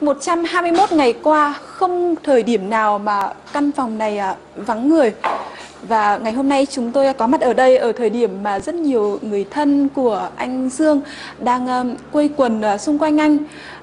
121 ngày qua, không thời điểm nào mà căn phòng này à, vắng người. Và ngày hôm nay chúng tôi có mặt ở đây ở thời điểm mà rất nhiều người thân của anh Dương đang à, quây quần à, xung quanh anh.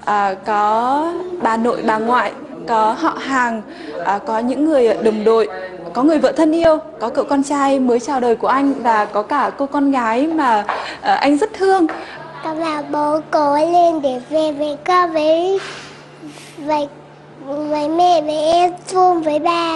À, có bà nội, bà ngoại, có họ hàng, à, có những người đồng đội, có người vợ thân yêu, có cậu con trai mới chào đời của anh và có cả cô con gái mà à, anh rất thương. Con bảo bố cố lên để về với con với với với mẹ với em Phương với bà.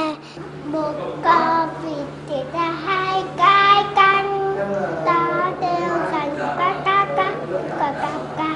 Một con vịt thì ra hai cái canh ta đều ca ca ca ca ca.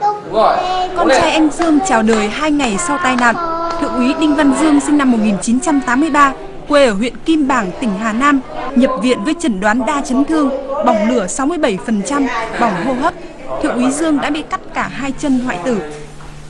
Lúc lên Con trai anh Dương chào đời hai ngày sau tai nạn. Thượng úy Đinh Văn Dương sinh năm 1983, quê ở huyện Kim Bảng, tỉnh Hà Nam, nhập viện với chẩn đoán đa chấn thương, bỏng lửa 67%, bỏng hô hấp. Thượng úy Dương đã bị cắt cả hai chân hoại tử.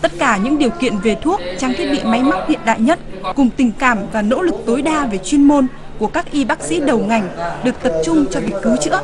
Tất cả những điều kiện về thuốc, trang thiết bị máy móc hiện đại nhất, cùng tình cảm và nỗ lực tối đa về chuyên môn của các y bác sĩ đầu ngành được tập trung cho việc cứu chữa.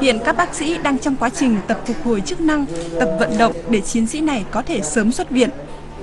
Hiện các bác sĩ đang trong quá trình tập phục hồi chức năng, tập vận động để chiến sĩ này có thể sớm xuất viện.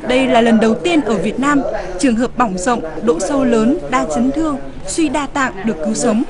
Đây là lần đầu tiên ở Việt Nam trường hợp bỏng rộng, độ sâu lớn, đa chấn thương, suy đa tạng được cứu sống.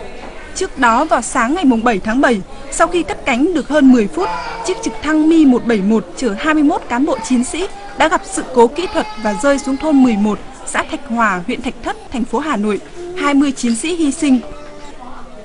Trước đó vào sáng ngày 7 tháng 7, sau khi cất cánh được hơn 10 phút, chiếc trực thăng Mi-171 chở 21 cán bộ chiến sĩ đã gặp sự cố kỹ thuật và rơi xuống thôn 11, xã Thạch Hòa, huyện Thạch Thất, thành phố Hà Nội. 20 chiến sĩ hy sinh,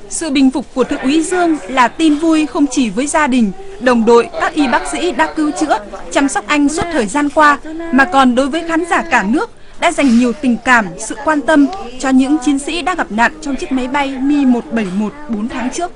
sự bình phục của Thượng úy Dương là tin vui không chỉ với gia đình, đồng đội, các y bác sĩ đã cứu chữa, chăm sóc anh suốt thời gian qua, mà còn đối với khán giả cả nước đã dành nhiều tình cảm, sự quan tâm cho những chiến sĩ đã gặp nạn trong chiếc máy bay Mi-171 4 tháng trước.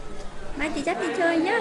Mai chị dắt đi chơi nhá.